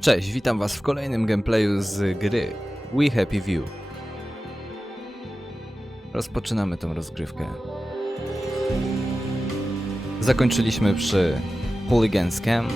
Cześć, witam was w kolejnym gameplayu z gry We Happy View. Rozpoczynamy tą rozgrywkę. Zakończyliśmy przy Hooligan Scam.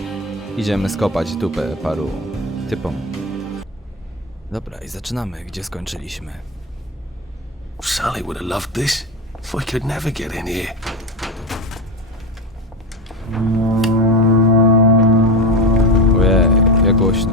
Idziemy skopać dupę paru typom. Dobra, i zaczynamy, gdzie skończyliśmy. Sally would have loved this. We could never get in here. Ojej, głośno.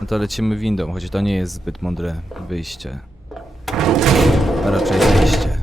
No to lecimy windą, choć to nie jest zbyt mądre wyjście. A raczej zejście.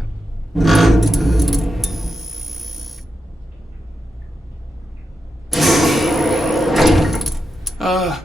Ah,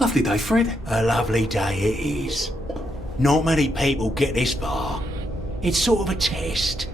lovely day, Fred. A lovely day it is. Not many people get this far. It's sort of a test.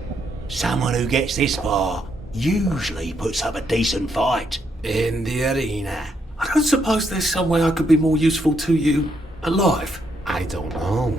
Someone who gets this far usually puts up a decent fight in the arena. I don't suppose there's some way I could be more useful to you alive. I don't know.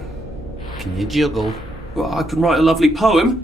Can you juggle? Well, I can write a lovely poem.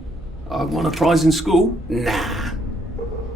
I won a prize in school. Nah.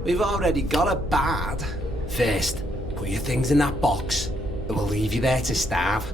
We've already got a bad. First, put your things in that box. It will leave you there to starve.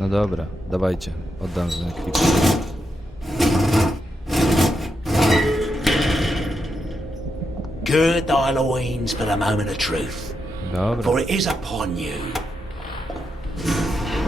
No dobra, dawajcie, oddam ten klip. Gird thy loins for the moment of truth, Dobra, for it is upon you.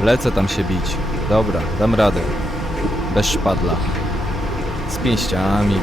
lecę tam się bić. Dobra, dam radę. Bez szpadla. Z pięściami.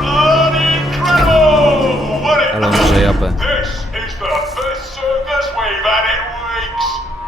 Bloody incredible! What it Ale może japę. This is the best circus we've had in weeks.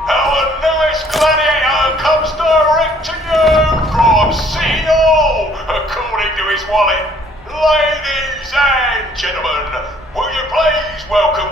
Our newest gladiator comes direct to you from City Hall, according to his wallet. Ladies and gentlemen,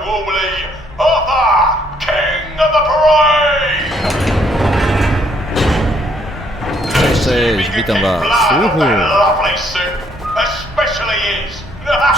will you please welcome warmly Arthur, King of the Parade! Cześć, witam was. Uhu. Lovely suit, especially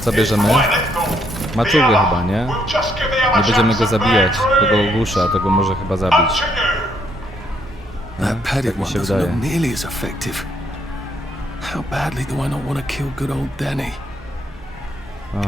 Co bierzemy? other chyba, nie? Nie będziemy go zabijać, bad to go dream. ogłusza, to go może chyba zabić. Tak mi one się wydaje. look nearly as effective. How badly do I not want to kill good old Danny? O,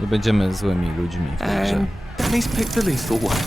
nie będziemy złymi ludźmi. And Danny's picked the lethal one.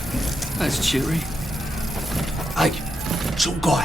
That's cheery. Hey, guy,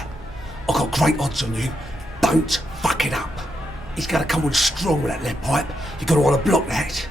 I've got great odds on you. Don't fuck it up. He's got to come on strong with that lead pipe. You're gonna want to block that.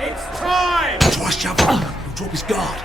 It's time! Try shoving. He'll drop his guard.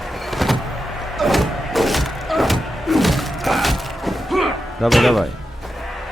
Dawaj, dawaj.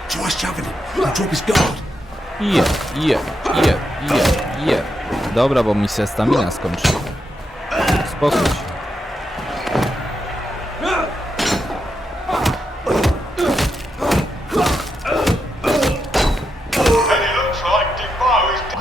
Try shoving him. He'll drop his guard. Je, je, je, je, je. Dobra, bo mi się stamina skończy. Spokój się.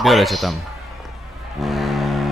Biorę cię tam.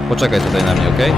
Poczekaj tutaj na mnie, okej?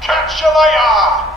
Catch you later!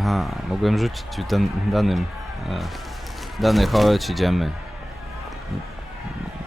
Aha, mogłem rzucić ci ten danym. E, dany, chodź, idziemy.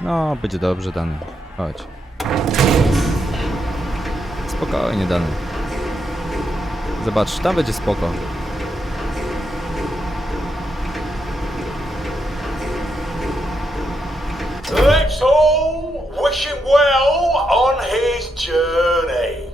No, będzie dobrze, dany. Chodź. Spokojnie, dany. Zobacz, tam będzie spoko. Let's all wish him well on his journey.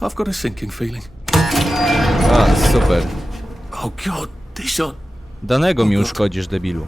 I've got a sinking feeling. A, super. Danego mi uszkodzisz, debilu.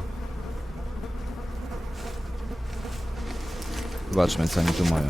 Zobaczmy, co oni tu mają.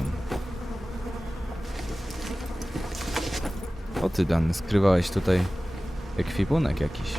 O ty, Dany, skrywałeś tutaj ekwipunek jakiś.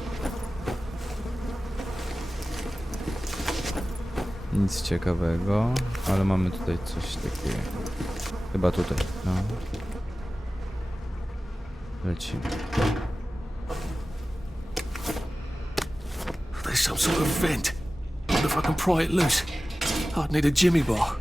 Nic ciekawego, ale mamy tutaj coś takiego. Chyba tutaj, no. Lecimy. There's some sort of vent. Wonder if I can pry it loose. I'd need a jimmy bar.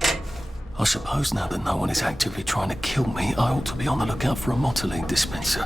I suppose now that no one is actively trying to kill me, I ought to be on the lookout for a Motoline dispenser.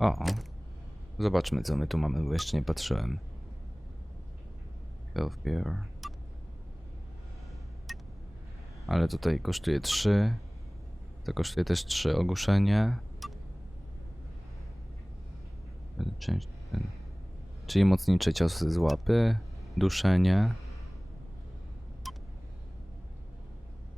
O. Zobaczmy, co my tu mamy, bo jeszcze nie patrzyłem. Health beer. Ale tutaj kosztuje 3. To kosztuje też 3 ogłuszenie. Czyli mocnicze ciosy z łapy. Duszenie.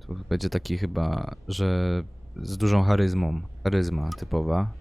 Tu będzie taki chyba, że z dużą charyzmą. Charyzma typowa.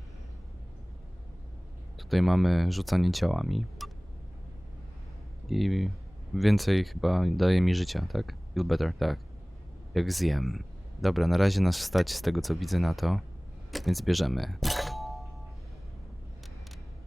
Tutaj mamy rzucanie ciałami. I więcej chyba daje mi życia, tak? Feel better, tak. Jak zjem. Dobra, na razie nas stać z tego co widzę na to. Więc bierzemy.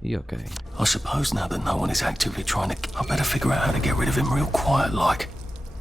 I okej. I suppose now that no one is actively trying to. I better figure out how to get rid of him real quiet like.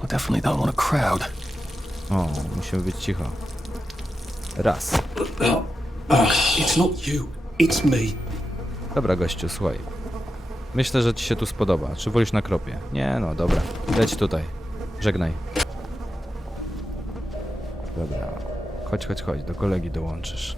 I definitely don't want a crowd. O, musimy być cicho. Raz. It's not you, it's me. Dobra, gościu, słuchaj. Myślę, że ci się tu spodoba. Czy wolisz na kropie? Nie, no dobra. Leć tutaj. Żegnaj. Dobra. Chodź, chodź, chodź. Do kolegi dołączysz.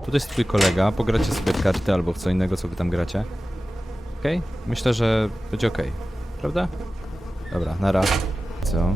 Tutaj jest twój kolega. Pogracie sobie w karty albo w co innego, co wy tam gracie. Okej? Myślę, że będzie okej. Prawda? Dobra, na raz. Co?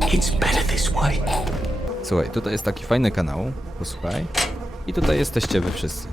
It's better this way. Słuchaj, tutaj jest taki fajny kanał, posłuchaj. I tutaj jesteście wy wszyscy.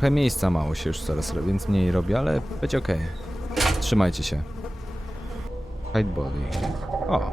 Trochę miejsca mało się już coraz robi, więc mniej robię, ale będzie okej. Trzymajcie się. Hide body. O.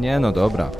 Nie no, dobra.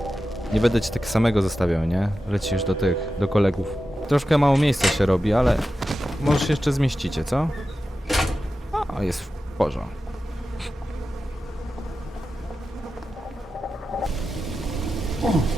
Nie będę ci tak samego zostawiał, nie? Lecisz do tych, do kolegów. Troszkę mało miejsca się robi, ale może się jeszcze zmieścicie, co? A, jest w porządku. There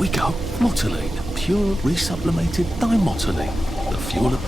we go. Motoline. Pure resublimated. The fuel of.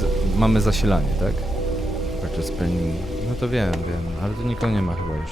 Z- mamy zasilanie, tak? Także spełnimy. No to wiem, wiem, ale tu nikogo nie ma chyba już.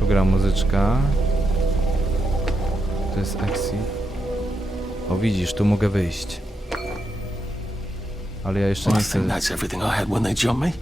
Tu gra muzyczka. To jest exit. O widzisz, tu mogę wyjść. Ale ja jeszcze I nie chcę. think that's everything I had when they jumped me.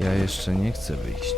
Ja jeszcze nie chcę wyjść.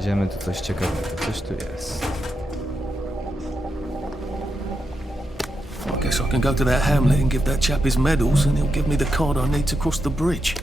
Znajdziemy tu coś ciekawego? Coś tu jest. I guess I can go to that hamlet and give that chap his medals, and he'll give me the card I need to cross the bridge.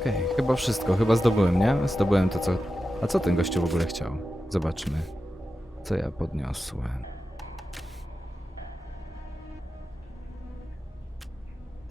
Okej, chyba wszystko, chyba zdobyłem, nie? Zdobyłem to, co... A co ten gościu w ogóle chciał? Zobaczmy. Co ja podniosłem.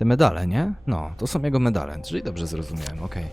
Te medale, nie? No, to są jego medale, czyli dobrze zrozumiałem, okej.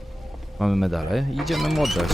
Mamy medale i idziemy mu oddać.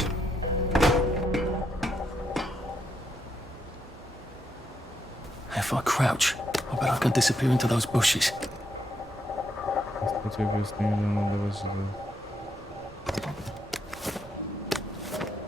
If I crouch, I bet I can disappear into those bushes.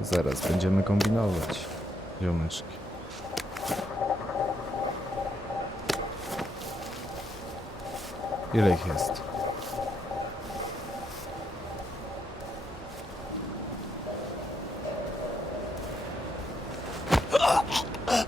Zaraz będziemy kombinować, ziomeczki. Ile ich jest?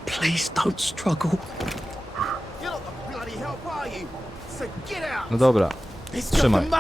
Please don't struggle. You're not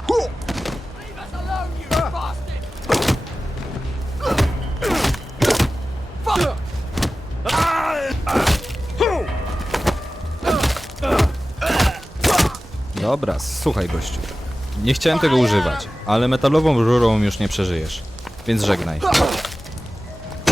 the Dobra, słuchaj gościu. Nie chciałem tego używać, ale metalową rurą już nie przeżyjesz. Więc żegnaj.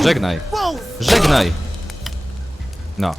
Żegnaj. Żegnaj! No.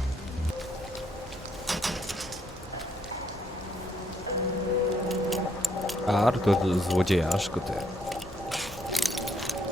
Artur złodziejaszko ty.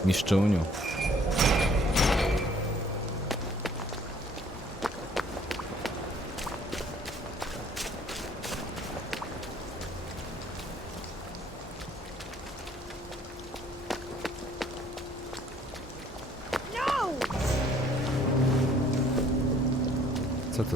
Miszczuniu.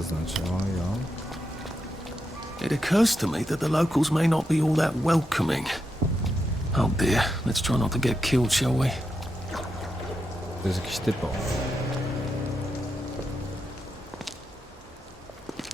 To znaczy? O, jo. It occurs to me that the locals may not be all that welcoming. Oh dear, let's try not to get killed, shall we? To jest jakiś typo.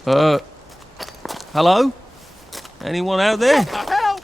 Uh, hello? Anyone out there? Help!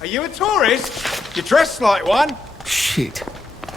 Are you a tourist? You dress like one. Shit.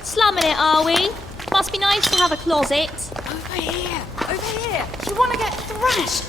Slumming it, are we? Must be nice to have a closet. Over here! Over here! You want to get thrashed?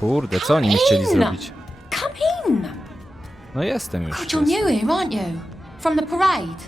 Kurde, co oni mi chcieli in. zrobić? Come in! No jestem już. God, you're new here, aren't you? From the parade?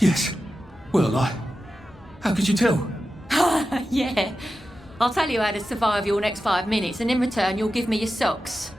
Yes. Well, I. How could you tell? yeah. I'll tell you how to survive your next five minutes, and in return, you'll give me your socks.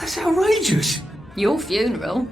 That's outrageous. Your funeral.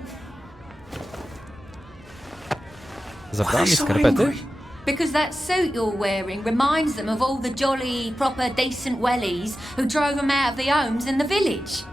Zabrała mi skarpety? Because that suit you're wearing reminds them of all the jolly, proper, decent wellies who drove them out of their homes in the village.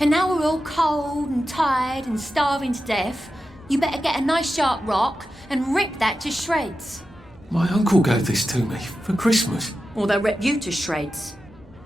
And now we're all cold and tired and starving to death. You better get a nice sharp rock and rip that to shreds. My uncle gave this to me for Christmas. Or they'll rip you to shreds.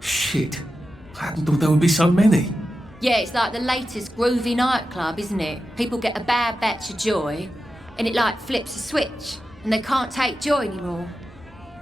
Shit. I hadn't thought there would be so many. Yeah, it's like the latest groovy nightclub, isn't it? People get a bad batch of joy, and it like flips a switch, and they can't take joy anymore.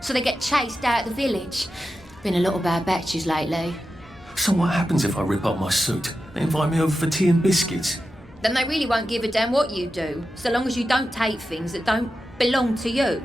So they get chased out of the village. Been a lot of bad batches lately. So what happens if I rip up my suit? They invite me over for tea and biscuits. Then they really won't give a damn what you do, so long as you don't take things that don't belong to you.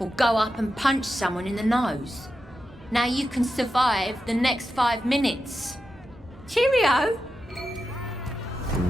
Or go up and punch someone in the nose. Now you can survive the next five minutes. Cheerio!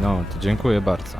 No, to dziękuję bardzo.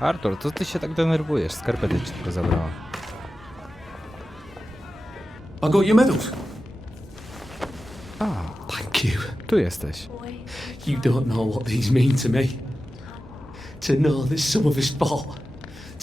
Artur, co ty się tak denerwujesz? Skarpety ci tylko zabrała. I got your medals. Thank you. Tu jesteś. You don't know what these mean to me. To know that some of us fought.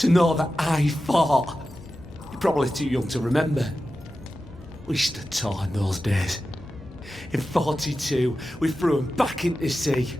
To know that I fought. You're probably too young to remember. We stood tall in those days. In 42, we threw 'em back into sea.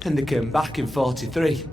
Then they came back in 43.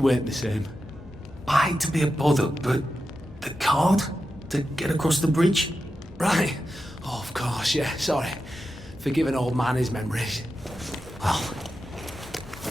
It weren't the same. I hate to be a bother, but the card to get across the bridge? Right. Oh, of course, yeah, sorry. Forgive an old man his memories. Well,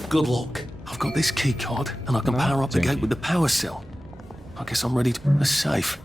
good luck. I've got this key card, and I can No, power up the gate with the power cell. I guess I'm ready to a safe.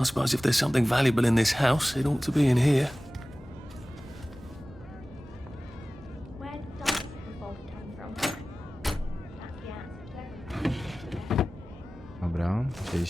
I suppose if there's something valuable in this house, it ought to be in here.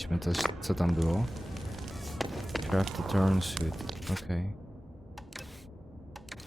Wzięliśmy też, co tam było. Craft the turn suit. Okej.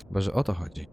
Chyba, że o to chodzi.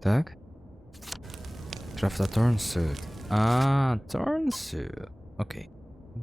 Tak? Craft a turn suit. A, turn suit. Okej.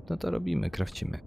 No to robimy, krawcimy.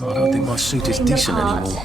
I don't think my suit is decent anymore.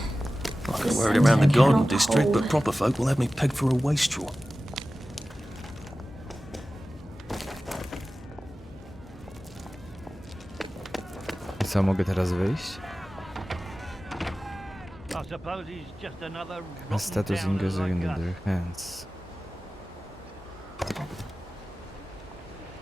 I can wear it around the garden district, but proper folk will have me pegged for a wastrel. Co, mogę teraz wyjść? I suppose he's just another A rotten status in like us. their hands.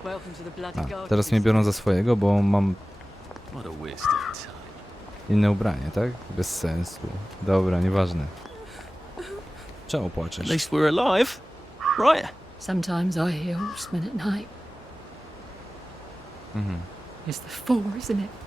Welcome to the bloody A, garden. teraz mnie biorą za swojego, bo mam inne ubranie, tak? Bez sensu. Dobra, nieważne. Czemu płaczesz? At least we're alive, right? Sometimes I hear horsemen at night. Mhm. It's the four, isn't it?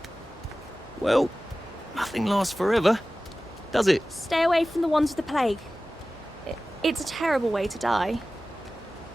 Well, nothing lasts forever, does it? Stay away from the ones with the plague. I- It's a terrible way to die.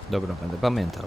Dobra, będę pamiętał.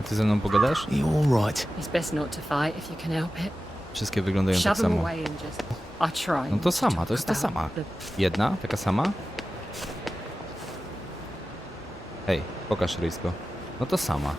A ty ze mną pogadasz? You all right? It's best not to fight if you can help it. Wszystkie wyglądają tak Shove them samo. away and just. I try. No to sama, to jest ta sama. Jedna, taka sama? Hej, pokaż ryjsko. No to sama.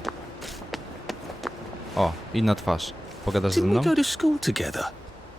O, inna twarz. Pogadasz ze Didn't mną? we go to school together?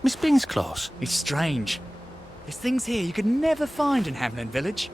Miss Bing's class. It's strange. There's things here you could never find in Hamlin Village.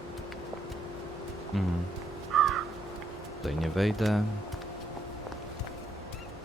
Tutaj nie wejdę.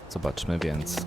Zobaczmy więc.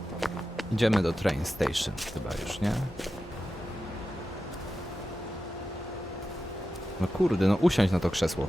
Idziemy do train station chyba już, nie? No kurde, no usiądź na to krzesło.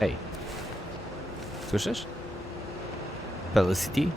Hej. Słyszysz? Felicity?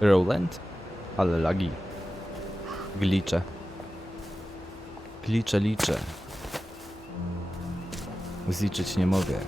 Roland? Ale lagi. Glicze. Glicze, liczę. Zliczyć nie mogę.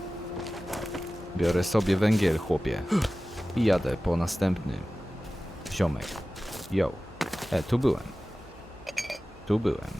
Biorę sobie węgiel, chłopie. I jadę po następny. Ziomek. Yo. E, tu byłem. Tu byłem.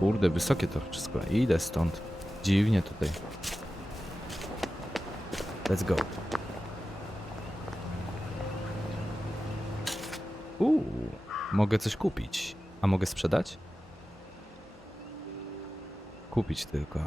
Kurde, wysokie to wszystko. Idę stąd. Dziwnie tutaj. Let's go. Mogę coś kupić. A mogę sprzedać? Kupić tylko.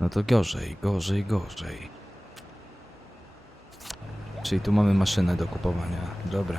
No to gorzej, gorzej, gorzej. Czyli tu mamy maszynę do kupowania. Dobra.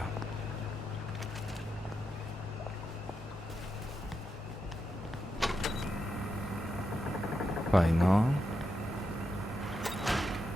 Fajno.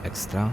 Ekstra.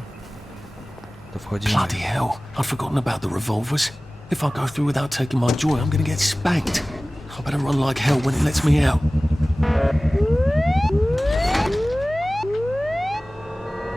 To wchodzimy. Bloody hell, I'd forgotten about the revolvers. If I go through without taking my joy, I'm gonna get spanked. I better run like hell when it lets me out.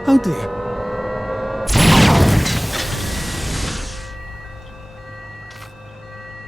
Oh dear.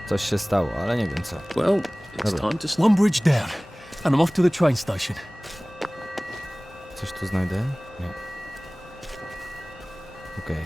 Coś się stało, ale nie wiem co. Well, it's Dobra. time to... One bridge down, and I'm off to the train station. Coś tu znajdę? Nie. Okej.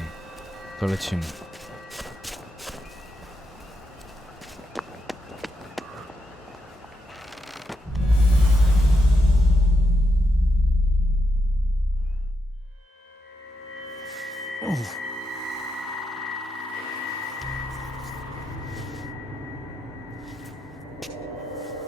To lecimy.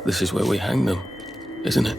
This is where we hang them, isn't it?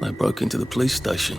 They broke into the police station,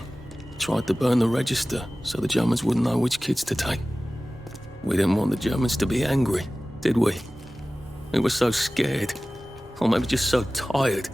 tried to burn the register so the Germans wouldn't know which kids to take. We didn't want the Germans to be angry, did we? We were so scared, or maybe just so tired,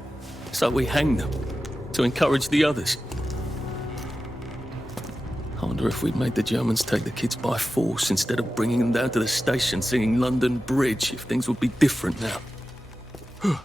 so we hanged them to encourage the others. I wonder if we'd made the Germans take the kids by force instead of bringing them down to the station singing London Bridge, if things would be different now.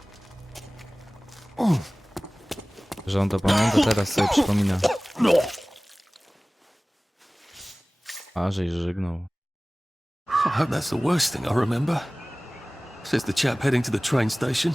Że on to pamięta, teraz sobie przypomina. A, żeś żygnął. Oh, I hope that's the worst thing I remember. Says the chap heading to the train station.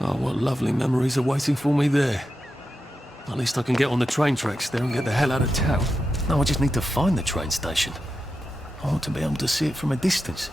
Oh, what lovely memories are waiting for me there. At least I can get on the train tracks there and get the hell out of town. Now I just need to find the train station. I want to be able to see it from a distance.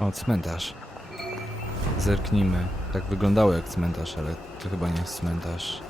O, cmentarz. Zerknijmy. Tak wyglądało jak cmentarz, ale to chyba nie jest cmentarz.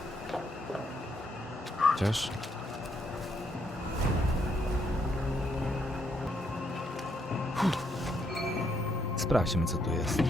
Chociaż... Sprawdźmy co tu jest.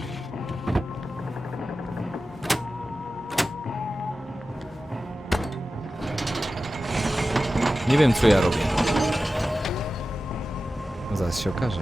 Nie wiem co ja robię. Zaraz się okaże.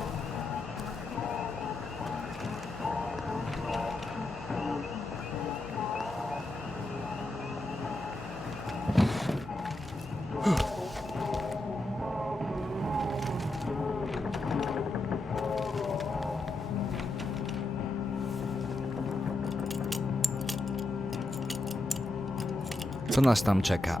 Co nas tam czeka?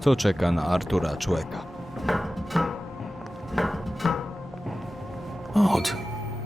Co czeka na Artura człowieka? Odd.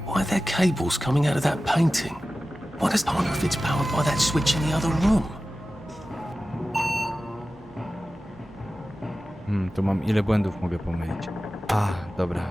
Why are there cables coming out of that painting? Why does I wonder if it's powered by that switch in the other room? Hmm, tu mam ile błędów mogę pomylić. A, dobra.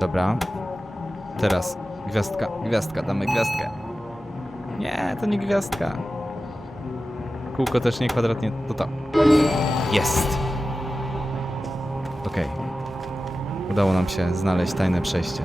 Dobra. Teraz gwiazdka, gwiazdka, damy gwiazdkę. Nie, to nie gwiazdka. Kółko też nie, kwadrat nie, to tam. Jest! Okej. Udało nam się znaleźć tajne przejście.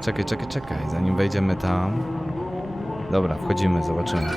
Czekaj, czekaj, czekaj, zanim wejdziemy tam. Dobra, wchodzimy, zobaczymy.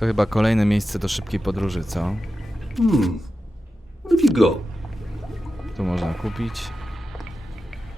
To chyba kolejne miejsce do szybkiej podróży, co? What have you got? Tu można kupić.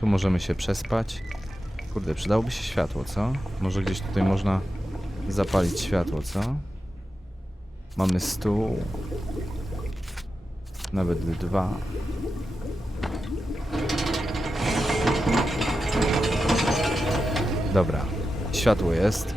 Tu możemy się przespać. Kurde, przydałoby się światło, co? Może gdzieś tutaj można zapalić światło, co? Mamy stół. Nawet dwa. Dobra, światło jest.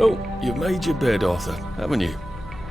Well, you've made your bed, Arthur, haven't you?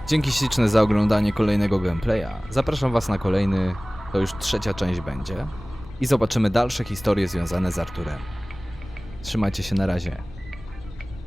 Dzięki śliczne za oglądanie kolejnego gameplaya. Zapraszam Was na kolejny, to już trzecia część będzie. I zobaczymy dalsze historie związane z Arturem. Trzymajcie się na razie.